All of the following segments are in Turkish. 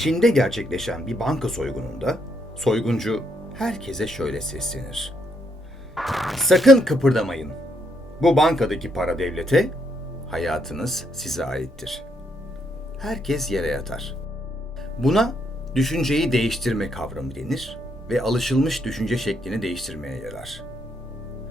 Çin'de gerçekleşen bir banka soygununda soyguncu herkese şöyle seslenir. Sakın kıpırdamayın. Bu bankadaki para devlete, hayatınız size aittir. Herkes yere yatar. Buna düşünceyi değiştirme kavramı denir ve alışılmış düşünce şeklini değiştirmeye yarar.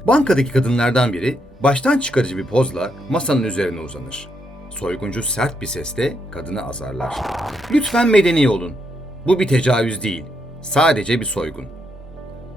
Bankadaki kadınlardan biri baştan çıkarıcı bir pozla masanın üzerine uzanır. Soyguncu sert bir sesle kadını azarlar. Lütfen medeni olun. Bu bir tecavüz değil. Sadece bir soygun.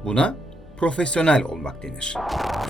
Buna profesyonel olmak denir.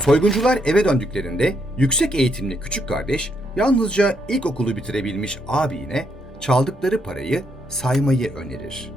Soyguncular eve döndüklerinde yüksek eğitimli küçük kardeş yalnızca ilkokulu bitirebilmiş abine çaldıkları parayı saymayı önerir.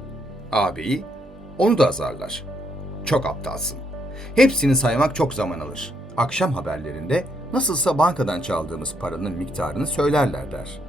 Ağabeyi onu da azarlar. Çok aptalsın. Hepsini saymak çok zaman alır. Akşam haberlerinde nasılsa bankadan çaldığımız paranın miktarını söylerler der.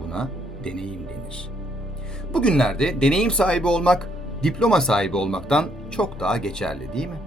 Buna deneyim denir. Bugünlerde deneyim sahibi olmak, diploma sahibi olmaktan çok daha geçerli değil mi?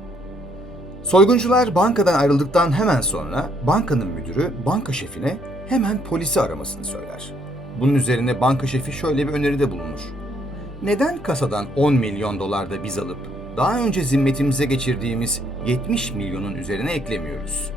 Soyguncular bankadan ayrıldıktan hemen sonra bankanın müdürü banka şefine hemen polisi aramasını söyler. Bunun üzerine banka şefi şöyle bir öneride bulunur. Neden kasadan 10 milyon dolar da biz alıp daha önce zimmetimize geçirdiğimiz 70 milyonun üzerine eklemiyoruz?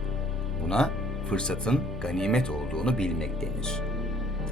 Buna fırsatın ganimet olduğunu bilmek denir.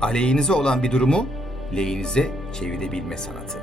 Aleyhinize olan bir durumu lehinize çevirebilme sanatı.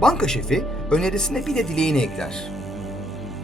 Banka şefi önerisine bir de dileğini ekler.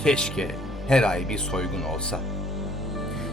Keşke her ay bir soygun olsa.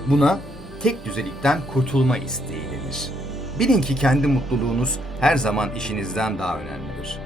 Buna tek düzelikten kurtulma isteği denir. Bilin ki kendi mutluluğunuz her zaman işinizden daha önemlidir.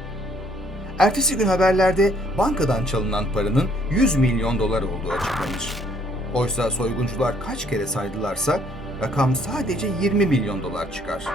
Ertesi gün haberlerde bankadan çalınan paranın 100 milyon dolar olduğu açıklanır. Oysa soyguncular kaç kere saydılarsa rakam sadece 20 milyon dolar çıkar.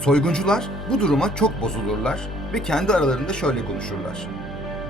Soyguncular bu duruma çok bozulurlar ve kendi aralarında şöyle konuşurlar.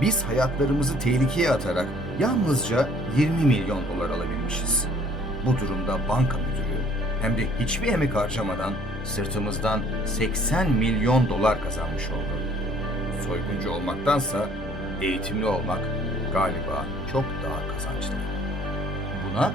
Biz hayatlarımızı tehlikeye atarak yalnızca 20 milyon dolar alabilmişiz. Bu durumda banka müdürü hem de hiçbir emek harcamadan sırtımızdan 80 milyon dolar kazanmış oldu. Soyguncu olmaktansa eğitimli olmak galiba çok daha kazançlı. Buna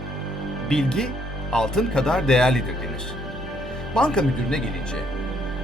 bilgi altın kadar değerlidir denir. Banka müdürüne gelince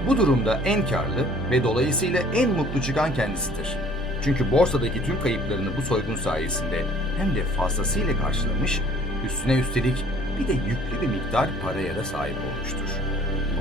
bu durumda en karlı ve dolayısıyla en mutlu çıkan kendisidir. Çünkü borsadaki tüm kayıplarını bu soygun sayesinde hem de fazlasıyla karşılamış, üstüne üstelik bir de yüklü bir miktar paraya da sahip olmuştur.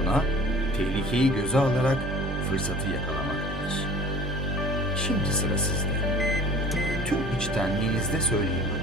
Buna tehlikeyi göze alarak fırsatı yakalamak denir. Şimdi sıra sizde. Tüm içtenliğinizde söyleyin.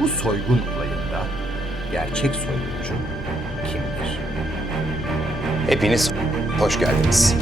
Bu soygun olayında gerçek soyguncu kimdir? Hepiniz hoş geldiniz.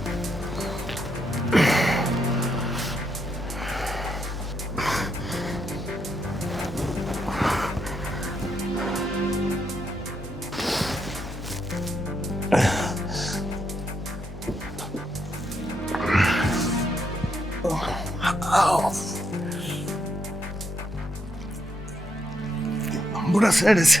Burası neresi?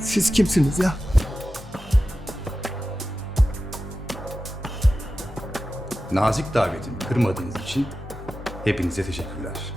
Siz kimsiniz ya? Nazik davetimi kırmadığınız için hepinize teşekkürler.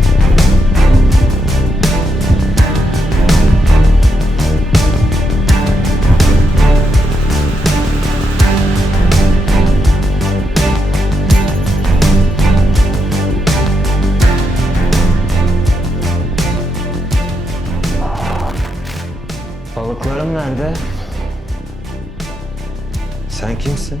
Sen kimsin?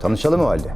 Tanışalım o halde.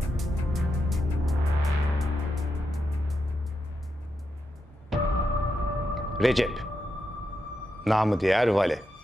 Recep. Namı diğer Vale.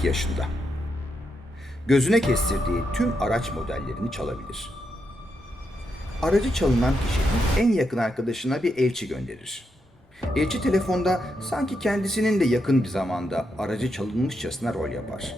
32 yaşında. Gözüne kestirdiği tüm araç modellerini çalabilir. Aracı çalınan kişinin en yakın arkadaşına bir elçi gönderir. Elçi telefonda sanki kendisinin de yakın bir zamanda aracı çalınmışçasına rol yapar.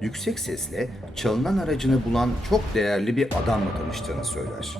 Yüksek sesle çalınan aracını bulan çok değerli bir adamla tanıştığını söyler.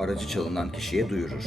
Aracı çalınan kişiye duyurur.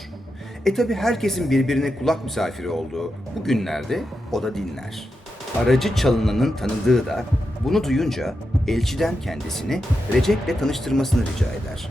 E tabi herkesin birbirine kulak misafiri olduğu bu günlerde o da dinler. Aracı çalınanın tanıdığı da bunu duyunca elçiden kendisini Recep'le tanıştırmasını rica eder.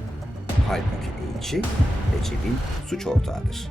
Halbuki elçi Recep'in suç ortağıdır.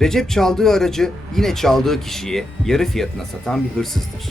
Recep çaldığı aracı yine çaldığı kişiye yarı fiyatına satan bir hırsızdır.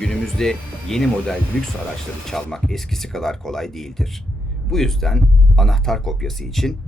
Günümüzde yeni model lüks araçları çalmak eskisi kadar kolay değildir. Bu yüzden anahtar kopyası için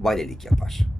valelik yapar.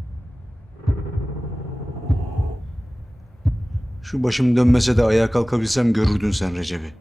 Şu başım dönmese de ayağa kalkabilsem görürdün sen Recep'i.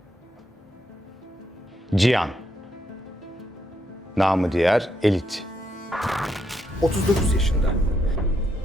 Cihan. Namı diğer Elit. 39 yaşında.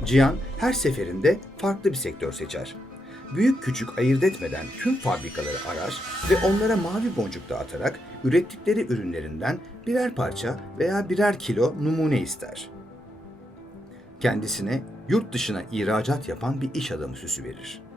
Cihan her seferinde farklı bir sektör seçer. Büyük küçük ayırt etmeden tüm fabrikaları arar ve onlara mavi boncuk dağıtarak ürettikleri ürünlerinden birer parça veya birer kilo numune ister. Kendisine yurt dışına ihracat yapan bir iş adamı süsü verir.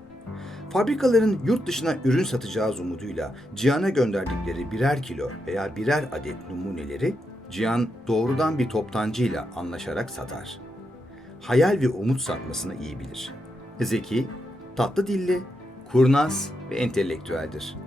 Fabrikaların yurt dışına ürün satacağız umuduyla Cihan'a gönderdikleri birer kilo veya birer adet numuneleri Cihan doğrudan bir toptancıyla anlaşarak satar. Hayal ve umut satmasını iyi bilir. Zeki, tatlı dilli, kurnaz ve entelektüeldir.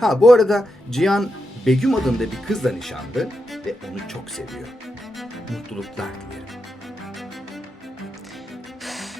Ha bu arada Cihan Begüm adında bir kızla nişanlı ve onu çok seviyor. Mutluluklar dilerim.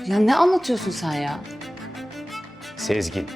Ya ne anlatıyorsun sen ya? Sezgin.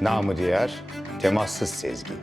Namı diğer temassız Sezgin.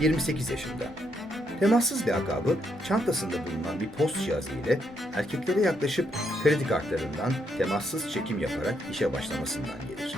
28 yaşında. Temassız lakabı çantasında bulunan bir post cihazı ile erkeklere yaklaşıp kredi kartlarından temassız çekim yaparak işe başlamasından gelir.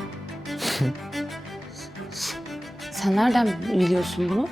Sen nereden biliyorsun bunu?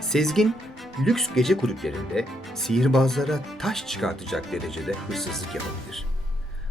Sezgin, lüks gece kulüplerinde sihirbazlara taş çıkartacak derecede hırsızlık yapabilir.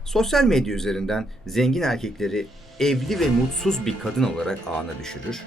Sosyal medya üzerinden zengin erkekleri evli ve mutsuz bir kadın olarak ağına düşürür.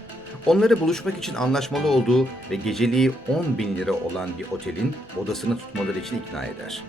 Onları buluşmak için anlaşmalı olduğu ve geceliği 10 bin lira olan bir otelin odasını tutmaları için ikna eder.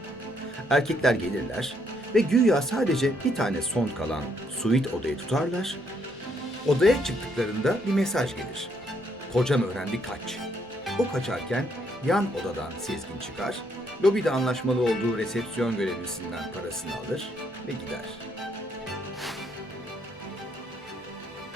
Erkekler gelirler ve güya sadece bir tane son kalan suite odayı tutarlar. Odaya çıktıklarında bir mesaj gelir. Kocam öğrendi kaç. O kaçarken yan odadan Sezgin çıkar, lobide anlaşmalı olduğu resepsiyon görevlisinden parasını alır ve gider.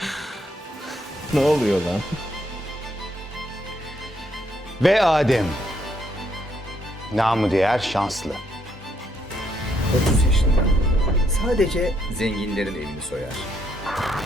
Ne oluyor lan? Ve Adem. Namı diğer şanslı. 30 yaşında. Sadece zenginlerin evini soyar.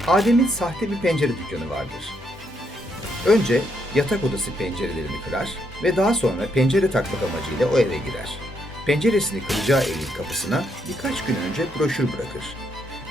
Adem'in sahte bir pencere dükkanı vardır. Önce yatak odası pencerelerini kırar ve daha sonra pencere takmak amacıyla o eve girer. Penceresini kıracağı evin kapısına birkaç gün önce broşür bırakır.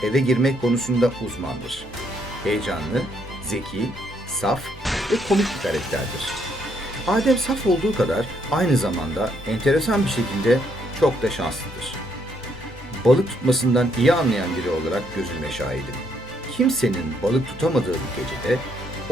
Eve girmek konusunda uzmandır. Heyecanlı, zeki, saf ve komik bir karakterdir. Adem saf olduğu kadar aynı zamanda enteresan bir şekilde çok da şanslıdır. Balık tutmasından iyi anlayan biri olarak gözüme şahidim. Kimsenin balık tutamadığı bir gecede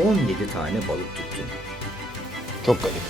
17 tane balık tuttum. Çok garip.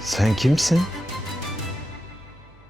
Sen kimsin?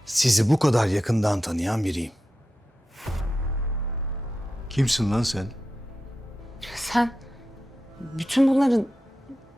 Sizi bu kadar yakından tanıyan biriyim. Kimsin lan sen? Sen bütün bunları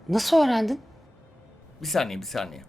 nasıl öğrendin? Bir saniye, bir saniye.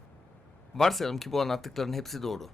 Varsayalım ki bu anlattıkların hepsi doğru.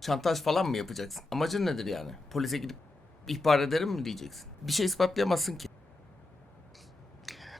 Şantaj falan mı yapacaksın? Amacın nedir yani? Polise gidip ihbar ederim mi diyeceksin? Bir şey ispatlayamazsın ki.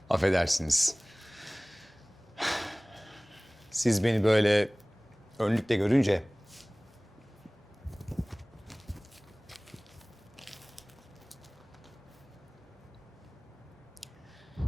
Affedersiniz. Siz beni böyle önlükle görünce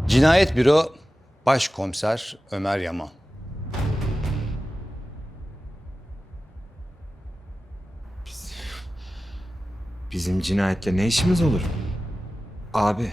Cinayet Büro Başkomiser Ömer Yaman. Bizim cinayetle ne işimiz olur? Abi.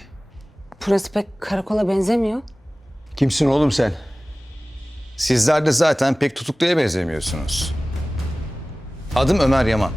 Burası pek karakola benzemiyor. Kimsin oğlum sen? Sizler de zaten pek tutukluya benzemiyorsunuz. Adım Ömer Yaman.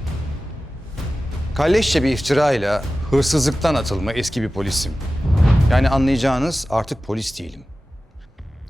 Kalleşçe bir iftirayla hırsızlıktan atılma eski bir polisim. Yani anlayacağınız artık polis değilim.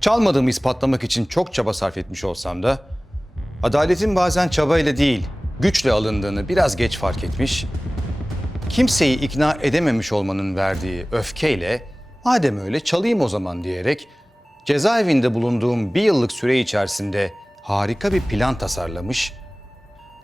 Çalmadığımı ispatlamak için çok çaba sarf etmiş olsam da adaletin bazen çabayla değil, güçle alındığını biraz geç fark etmiş. Kimseyi ikna edememiş olmanın verdiği öfkeyle madem öyle çalayım o zaman diyerek cezaevinde bulunduğum bir yıllık süre içerisinde harika bir plan tasarlamış.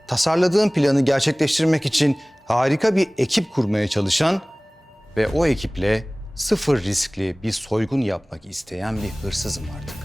Tasarladığım planı gerçekleştirmek için harika bir ekip kurmaya çalışan ve o ekiple sıfır riskli bir soygun yapmak isteyen bir hırsızım artık.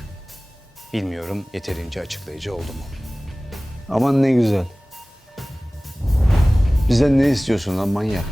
Bilmiyorum yeterince açıklayıcı oldu mu? Aman ne güzel. Bizden ne istiyorsun lan manyak?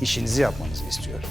İşinizi yapmanızı istiyorum.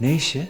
Ne işi?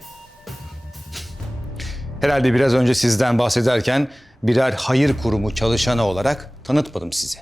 Herhalde biraz önce sizden bahsederken birer hayır kurumu çalışanı olarak tanıtmadım sizi.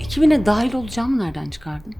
Ekibine dahil olacağımı nereden çıkardın?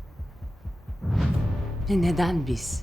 Ve neden biz?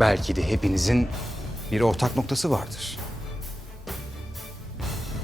Belki de hepinizin bir ortak noktası vardır.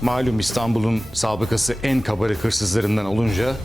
Malum İstanbul'un sabıkası en kabarık hırsızlarından olunca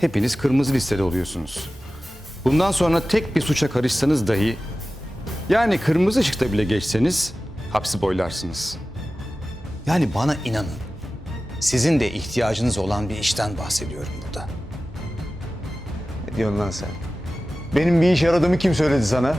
hepiniz kırmızı listede oluyorsunuz. Bundan sonra tek bir suça karışsanız dahi yani kırmızı ışıkta bile geçseniz hapsi boylarsınız. Yani bana inanın. Sizin de ihtiyacınız olan bir işten bahsediyorum burada. Ne diyorsun lan sen? Benim bir iş aradığımı kim söyledi sana?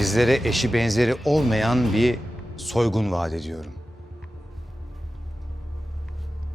Sizlere eşi benzeri olmayan bir soygun vaat ediyorum.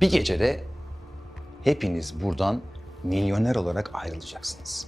Bir gecede hepiniz buradan milyoner olarak ayrılacaksınız.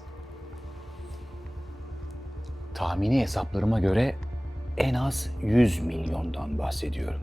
Tahmini hesaplarıma göre en az 100 milyondan bahsediyorum.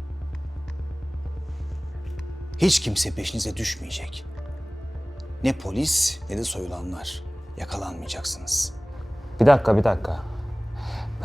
Hiç kimse peşinize düşmeyecek. Ne polis ne de soyulanlar. Yakalanmayacaksınız. Bir dakika, bir dakika.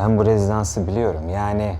Ben bu rezidansı biliyorum. Yani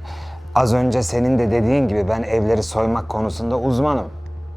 az önce senin de dediğin gibi ben evleri soymak konusunda uzmanım.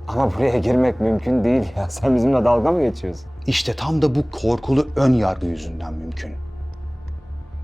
Ama buraya girmek mümkün değil ya. Sen bizimle dalga mı geçiyorsun? İşte tam da bu korkulu ön yargı yüzünden mümkün.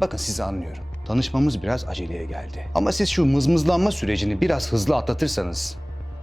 Bakın sizi anlıyorum. Tanışmamız biraz aceleye geldi. Ama siz şu mızmızlanma sürecini biraz hızlı atlatırsanız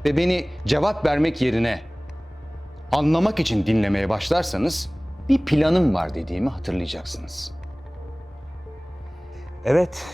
ve beni cevap vermek yerine anlamak için dinlemeye başlarsanız bir planım var dediğimi hatırlayacaksınız. Evet.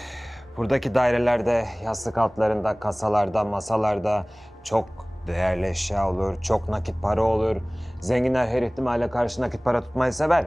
Buradaki dairelerde, yastık altlarında, kasalarda, masalarda çok değerli eşya olur, çok nakit para olur. Zenginler her ihtimale karşı nakit para tutmayı sever.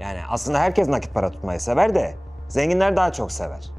Yani aslında herkes nakit para tutmayı sever de zenginler daha çok sever.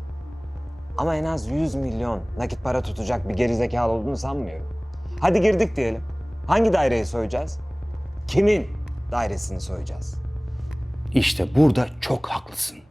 Ama en az 100 milyon nakit para tutacak bir gerizekalı olduğunu sanmıyorum. Hadi girdik diyelim. Hangi daireyi soyacağız? Kimin dairesini soyacağız? İşte burada çok haklısın.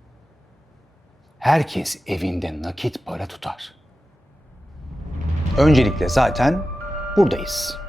Herkes evinde nakit para tutar. Öncelikle zaten buradayız.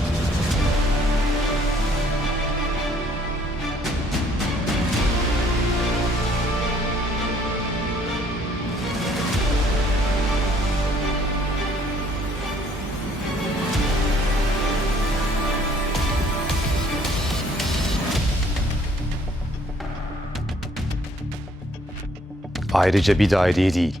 Ayrıca bir daireyi değil.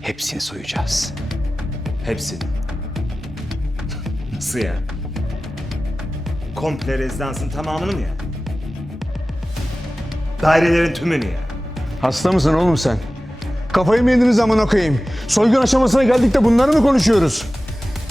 Hepsini soyacağız. Hepsini. Nasıl ya? Komple rezidansın tamamını mı ya? Dairelerin tümünü ya. Hasta mısın oğlum sen? Kafayı mı yediniz amına koyayım? Soygun aşamasına geldik de bunları mı konuşuyoruz?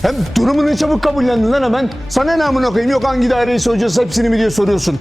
Hem durumu ne çabuk kabullendin lan hemen. Sana ne amına koyayım? Yok hangi daireyi soyacağız hepsini mi diye soruyorsun.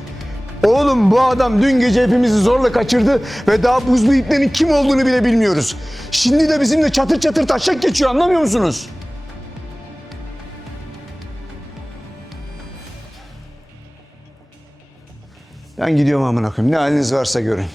Oğlum bu adam dün gece hepimizi zorla kaçırdı ve daha buz bu iplerin kim olduğunu bile bilmiyoruz. Şimdi de bizimle çatır çatır taşak geçiyor anlamıyor musunuz? Ben gidiyorum amına koyayım. Ne haliniz varsa görün.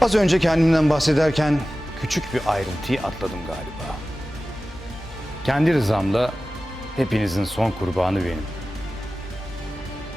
Az önce kendimden bahsederken küçük bir ayrıntıyı atladım galiba. Kendi rızamla hepinizin son kurbanı benim.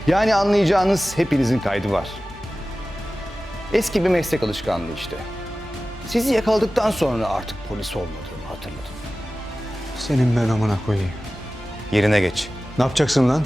Yani anlayacağınız hepinizin kaydı var. Eski bir meslek alışkanlığı işte. Sizi yakaladıktan sonra artık polis olmadığımı hatırladım. Senin ben amına koyayım. Yerine geç. Ne yapacaksın lan?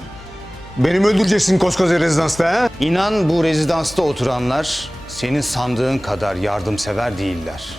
Beni mi öldüreceksin koskoca rezidansta ha? İnan bu rezidansta oturanlar senin sandığın kadar yardımsever değiller.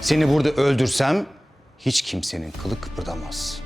Seni burada öldürsem hiç kimsenin kılı kıpırdamaz.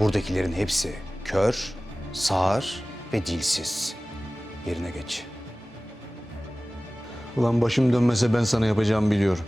Buradakilerin hepsi kör, sağır ve dilsiz. Yerine geç. Ulan başım dönmese ben sana yapacağımı biliyorum.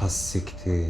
Hassiktir.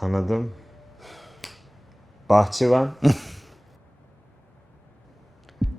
Tanıdım. Bahçıvan.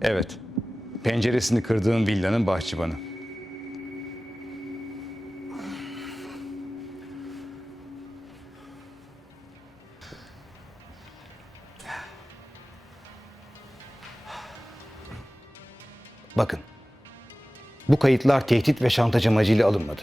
Evet. Penceresini kırdığım villanın bahçıvanı. Bakın. Bu kayıtlar tehdit ve şantaj amacıyla alınmadı.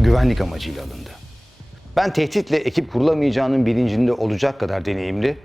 Güvenlik amacıyla alındı. Ben tehditle ekip kurulamayacağının bilincinde olacak kadar deneyimli,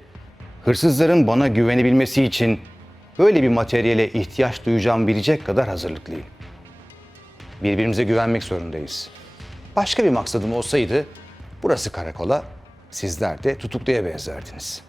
hırsızların bana güvenebilmesi için böyle bir materyale ihtiyaç duyacağımı bilecek kadar hazırlıklıyım. Birbirimize güvenmek zorundayız. Başka bir maksadım olsaydı burası karakola, sizler de tutukluya benzerdiniz.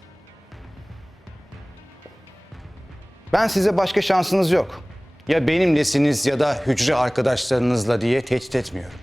Ben size başka şansınız yok. Ya benimlesiniz ya da hücre arkadaşlarınızla diye tehdit etmiyorum.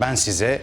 Ben size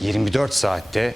24 saatte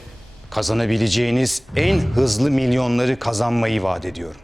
kazanabileceğiniz en hızlı milyonları kazanmayı vaat ediyorum.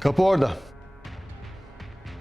Kapı orada.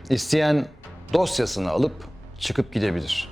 İsteyen dosyasını alıp çıkıp gidebilir.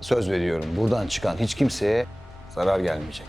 Söz veriyorum buradan çıkan hiç kimseye zarar gelmeyecek.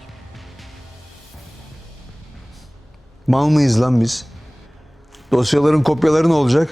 Mal mıyız lan biz? Dosyaların kopyaları ne olacak?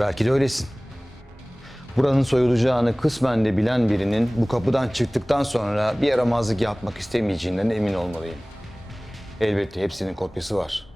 Belki de öylesin. Buranın soyulacağını kısmen de bilen birinin bu kapıdan çıktıktan sonra bir yaramazlık yapmak istemeyeceğinden emin olmalıyım. Elbette hepsinin kopyası var.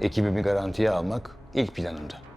Ekibimi garantiye almak ilk planımda.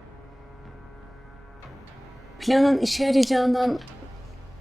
Planın işe yarayacağından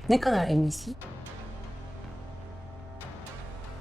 ne kadar eminsin?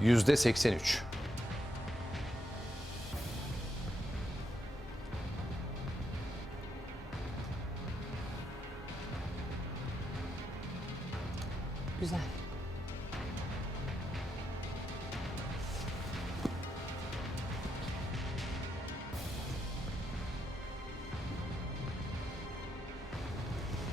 Yüzde 83.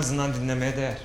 azından dinlemeye değer.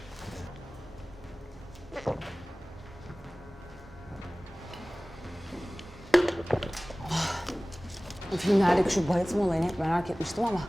Filmlerdeki şu bayıltma olayını hep merak etmiştim ama...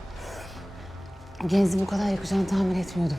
Genzi bu kadar yakacağını tahmin etmiyordum.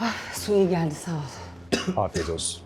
Ah, su iyi geldi sağ ol. Afiyet olsun.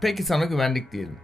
Peki sana güvendik diyelim.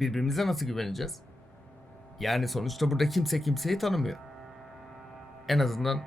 Birbirimize nasıl güveneceğiz? Yani sonuçta burada kimse kimseyi tanımıyor. En azından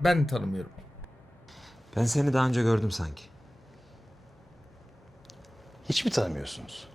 ben tanımıyorum. Ben seni daha önce gördüm sanki. Hiç mi tanımıyorsunuz?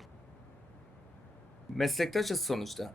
Meslektaşız sonuçta.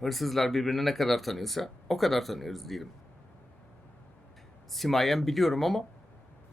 Hırsızlar birbirini ne kadar tanıyorsa o kadar tanıyoruz diyelim. Simayen biliyorum ama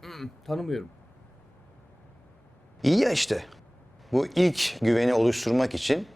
hmm, tanımıyorum. İyi ya işte. Bu ilk güveni oluşturmak için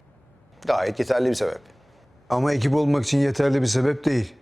Gayet yeterli bir sebep. Ama ekip olmak için yeterli bir sebep değil.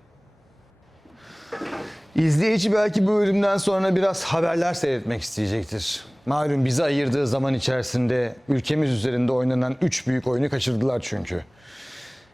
İzleyici belki bu bölümden sonra biraz haberler seyretmek isteyecektir. Malum bizi ayırdığı zaman içerisinde ülkemiz üzerinde oynanan üç büyük oyunu kaçırdılar çünkü.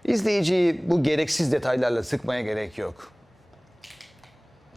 İzleyiciyi bu gereksiz detaylarla sıkmaya gerek yok.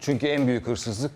Çünkü en büyük hırsızlık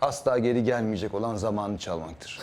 asla geri gelmeyecek olan zamanı çalmaktır.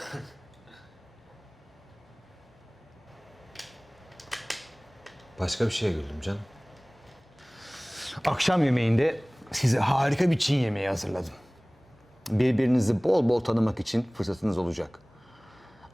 Başka bir şeye güldüm canım. Akşam yemeğinde size harika bir Çin yemeği hazırladım. Birbirinizi bol bol tanımak için fırsatınız olacak.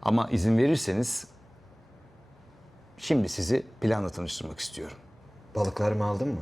Ama izin verirseniz şimdi sizi planla tanıştırmak istiyorum. Balıklarımı aldın mı?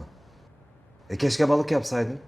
E keşke balık yapsaydın.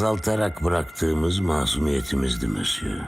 Azaltarak bıraktığımız masumiyetimizdi Monsieur.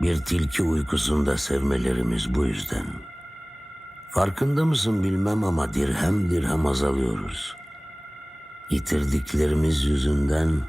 Bir tilki uykusunda sevmelerimiz bu yüzden. Farkında mısın bilmem ama dirhem dirhem azalıyoruz. Yitirdiklerimiz yüzünden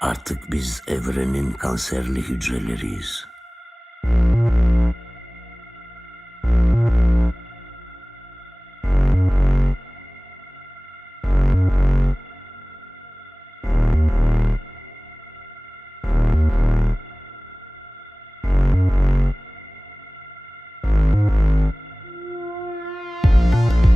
artık biz evrenin kanserli hücreleriyiz.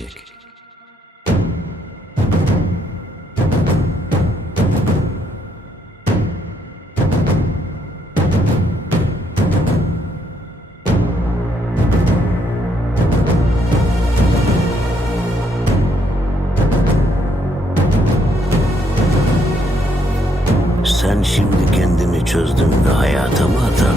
gelecek.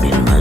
Aman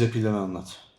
Bize planı anlat.